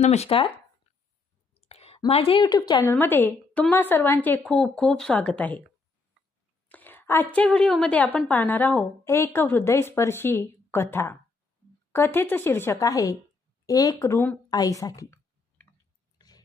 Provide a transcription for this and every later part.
नमस्कार. माझ्या यूट्यूब चॅनलमध्ये तुम्हा सर्वांचे खूप खूप स्वागत आहे. आजच्या व्हिडिओमध्ये आपण पाहणार आहोत एक हृदयस्पर्शी कथा. कथेचं शीर्षक आहे एक रूम आईसाठी.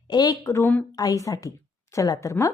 एक रूम आईसाठी. चला तर मग.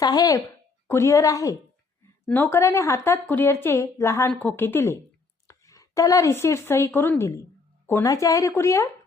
साहेब कुरिअर आहे. नोकराने हातात कुरिअरचे लहान खोके दिले. त्याला रिसीट सही करून दिली. कोणाचे आहे रे कुरिअर?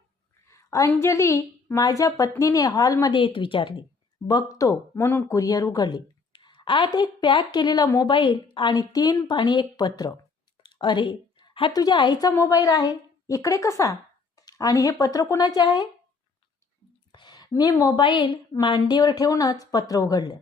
अंजली माझ्या पत्नीने हॉलमध्ये येत विचारले. बघतो म्हणून कुरिअर उघडले. आत एक पॅक केलेला मोबाईल आणि तीन पाणी एक पत्र. अरे हा तुझ्या आईचा मोबाईल आहे? इकडे कसा? आणि हे पत्र कोणाचे आहे? मी मोबाईल मांडीवर ठेवूनच पत्र उघडलं.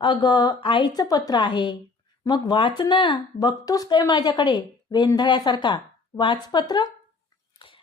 अगं आईचं पत्र आहे. मग वाच ना. बघतोस काय माझ्याकडे? वेंधळ्यासारखा. वाच पत्र.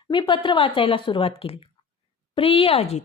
मी पत्र वाचायला सुरुवात केली. प्रिय अजित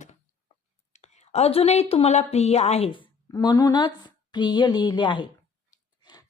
अजूनही तुम्हाला प्रिय आहेस म्हणूनच प्रिय लिहिले आहे.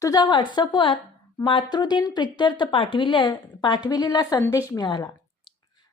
तुझा व्हॉट्सअपवर मातृदिन प्रित्यर्थ पाठविल्या पाठविलेला संदेश मिळाला.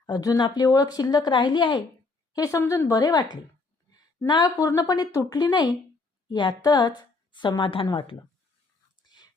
अजून आपली ओळख शिल्लक राहिली आहे हे समजून बरे वाटले. नाळ पूर्णपणे तुटली नाही यातच समाधान वाटलं.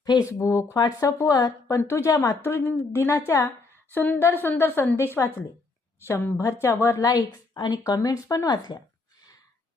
फेसबुक व्हॉट्सअपवर पण तुझ्या मातृदिनाच्या सुंदर सुंदर संदेश वाचले. शंभरच्या वर लाईक्स आणि कमेंट्स पण वाचल्या.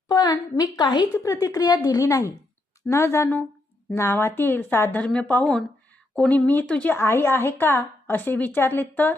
पण मी काहीच प्रतिक्रिया दिली नाही. न जाणो नावातील साधर्म्य पाहून कोणी मी तुझी आई आहे का असे विचारले तर?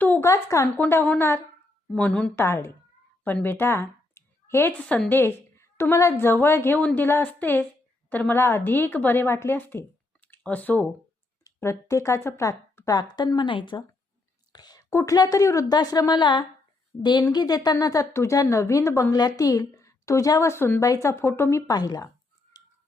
तू उगाच कानकोंडा होणार? म्हणून टाळले. पण बेटा हेच संदेश तुम्हाला जवळ घेऊन दिला असतेस तर मला अधिक बरे वाटले असते. असो प्रत्येकाचं प्रा प्राक्तन म्हणायचं. कुठल्या तरी वृद्धाश्रमाला देणगी देतानाचा तुझ्या नवीन बंगल्यातील तुझ्या व सुनबाईचा फोटो मी पाहिला.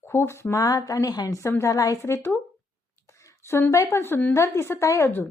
खूप स्मार्ट आणि हँडसम झाला आहेस रे तू. सुनबाई पण सुंदर दिसत आहे अजून.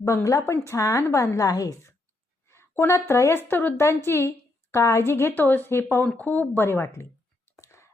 बंगला पण छान बांधला आहेस. कोणा त्रयस्थ वृद्धांची काळजी घेतोस हे पाहून खूप बरे वाटले.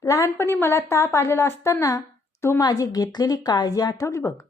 लहानपणी मला ताप आलेला असताना तू माझी घेतलेली काळजी आठवली बघ.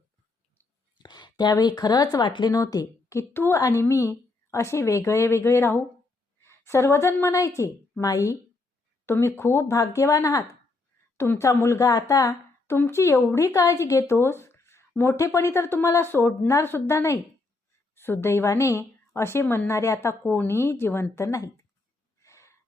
त्यावेळी खरंच वाटले नव्हते. की तू आणि मी असे वेगळे वेगळे राहू. सर्वजण म्हणायचे माई तुम्ही खूप भाग्यवान आहात. तुमचा मुलगा आता तुमची एवढी काळजी घेतोस मोठेपणी तर तुम्हाला सोडणार सुद्धा नाही. सुदैवाने असे म्हणणारे आता कोणीही जिवंत नाही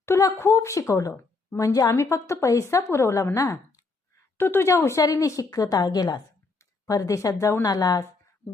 तुला खूप शिकवलं. म्हणजे आम्ही फक्त पैसा पुरवला ना तू तुझ्या हुशारीने शिकत गेलास. परदेशात जाऊन आलास.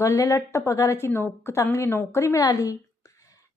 गल्लेलट्ट पगाराची नोक चांगली नोकरी मिळाली.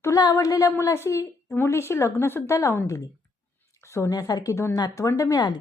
तुला आवडलेल्या मुलाशी मुलीशी लग्नसुद्धा लावून दिले. सोन्यासारखी दोन नातवंड मिळाली.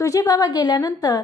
तुझे बाबा गेल्यानंतर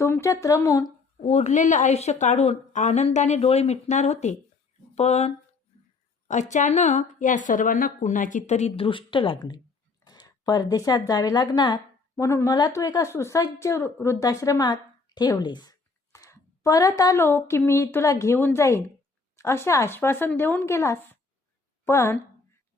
तुमच्यात रमून उरलेलं आयुष्य काढून आनंदाने डोळे मिटणार होते. पण अचानक या सर्वांना कुणाची तरी दृष्ट लागली. परदेशात जावे लागणार म्हणून मला तू एका सुसज्ज वृद्धाश्रमात ठेवलेस. परत आलो की मी तुला घेऊन जाईन असे आश्वासन देऊन गेलास. पण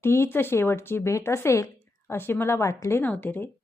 तीच शेवटची भेट असेल असे मला वाटले नव्हते रे.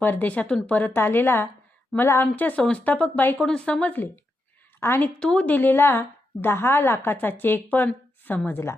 परदेशातून परत आलेला मला आमच्या संस्थापक बाईकडून समजले आणि तू दिलेला दहा लाखाचा चेक पण समजला.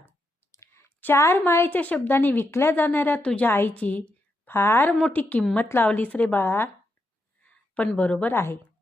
चार मायेच्या शब्दाने विकल्या जाणाऱ्या तुझ्या आईची फार मोठी किंमत लावलीस रे बाळा. पण बरोबर आहे.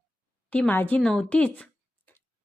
ती माझी नव्हतीच.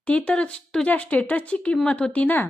ती तर तुझ्या स्टेटसची किंमत होती ना.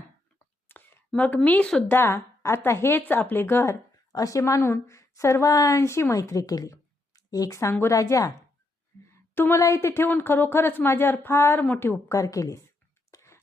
मग मी सुद्धा आता हेच आपले घर असे मानून सर्वांशी मैत्री केली. एक सांगू राजा तू मला इथे ठेवून खरोखरच माझ्यावर फार मोठे उपकार केलेस.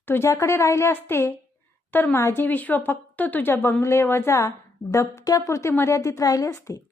तुझ्याकडे राहिले असते तर माझे विश्व फक्त तुझ्या बंगले वजा डबक्यापुरते मर्यादित राहिले असते.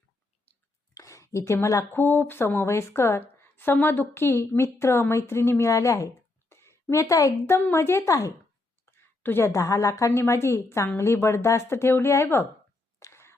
इथे मला खूप समवयस्कर समदुःखी मित्र मैत्रिणी मिळाले आहेत. मी आता एकदम मजेत आहे. तुझ्या दहा लाखांनी माझी चांगली बडदास्त ठेवली आहे बघ.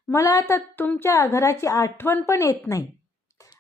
मला आता तुमच्या घराची आठवण पण येत नाही.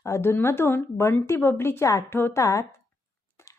अधूनमधून बंटी बबलीचे आठवतात.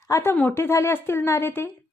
आता मोठे झाले असतील ना रे ते?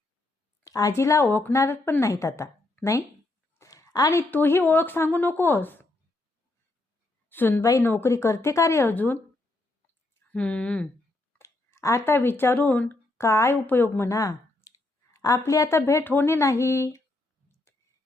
आजीला ओळखणार पण नाहीत आता नाही? आणि तूही ओळख सांगू नकोस. सुनबाई नोकरी करते का रे अजून? आता विचारून काय उपयोग म्हणा? आपली आता भेट होणे नाही.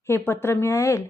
हे पत्र मिळेल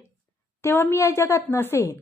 तेव्हा मी या जगात नसेन.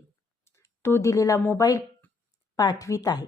तू दिलेला मोबाईल पाठवीत आहे.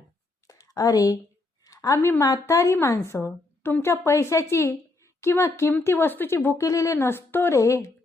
अरे आम्ही म्हातारी माणसं. तुमच्या पैशाची किंवा किमती वस्तूची भुकेलेले नसतो रे.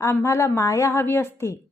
आम्हाला माया हवी असते.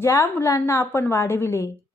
ज्या मुलांना आपण वाढविले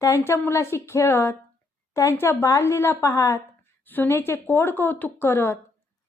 त्यांच्या मुलाशी खेळत त्यांच्या बाललीला पाहत सुनेचे कोड कौतुक करत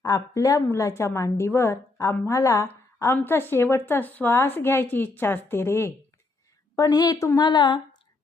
आपल्या मुलाच्या मांडीवर आम्हाला आमचा शेवटचा श्वास घ्यायची इच्छा असते रे. पण हे तुम्हाला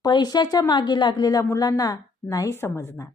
पैशाच्या मागे लागलेल्या मुलांना नाही समजणार.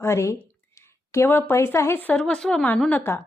अरे केवळ पैसा हे सर्वस्व मानू नका.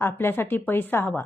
आपल्यासाठी पैसा हवा.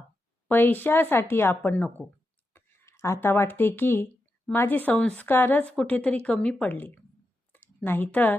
पैशासाठी आपण नको. आता वाटते की माझे संस्कारच कुठेतरी कमी पडले. नाहीतर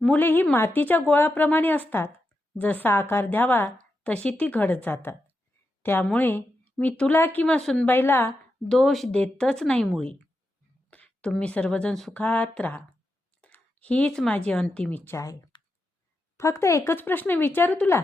मुले ही मातीच्या गोळाप्रमाणे असतात. जसा आकार द्यावा तशी ती घडत जातात. त्यामुळे मी तुला किंवा सुनबाईला दोष देतच नाही मुळी. तुम्ही सर्वजण सुखात राहा. हीच माझी अंतिम इच्छा आहे. फक्त एकच प्रश्न विचारू तुला.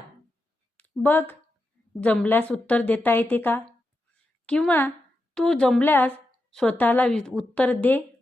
बघ जमल्यास उत्तर देता येते का? किंवा तू जमल्यास स्वतःला वि उत्तर दे.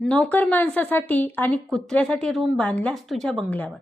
नोकर माणसासाठी आणि कुत्र्यासाठी रूम बांधल्यास तुझ्या बंगल्यावर.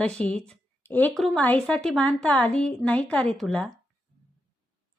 तशीच एक रूम आईसाठी बांधता आली नाही का रे तुला?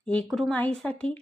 एक रूम आईसाठी?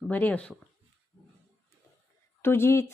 बरे असो. तुझीच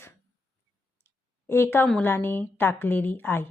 एका मुलाने टाकलेली आई.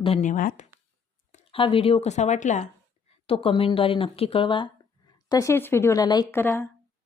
धन्यवाद. हा व्हिडिओ कसा वाटला? तो कमेंटद्वारे नक्की कळवा. तसेच व्हिडिओला लाईक करा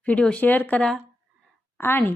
व्हिडिओ शेअर करा आणि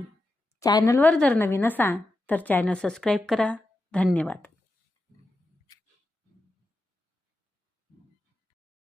चॅनलवर जर नवीन असाल तर चॅनल सबस्क्राईब करा. धन्यवाद.